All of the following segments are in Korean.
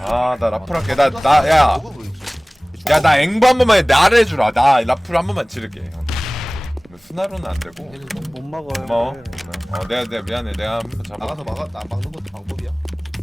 아나 라플 할게. 나나 야. 야 나 앵부 한 번만 나를 해주라. 나 라플 한 번만 지를게. 이거 스나로는 안 되고. 못 막아요. 고마워. 어 내가 내가 미안해. 내가 한 번 잡아. 나가서 막아 나 막는 것도 방법이야.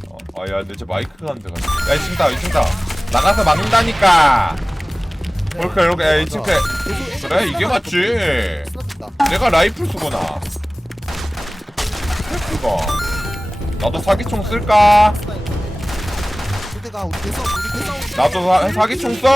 어, 아야 근데 저 마이크가 안 돼가지고. 야 2층 다 2층 다 나가서 막는다니까. 이렇게 이렇게. 야 2층 때 그래 이게 맞지. 내가 라이플 쓰구나. 그거. 나도 사기총 쓸까? 그때가 우리 대싸 우리 대싸 나도 사, 사기총 써!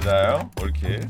맞아요 올킬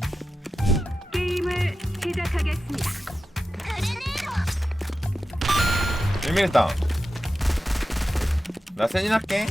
게임을 시작하겠습니다. 1mm 땅. 나 세닌 할게.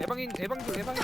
에방인 에방도 에방인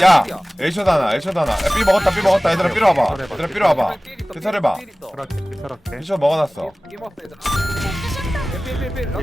야, 에이셔 하나, 에이셔 하나. 야, 삐 먹었다, 삐 먹었다. 얘들아, 삐로 와봐. 얘들아, 삐로 와봐. 그렇게 그렇게. 에이셔 먹어놨어.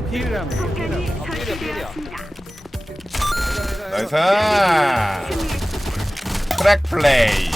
필이라면 폭탄이 아. 설치되었습니다. 나이스. 트랙 플레이.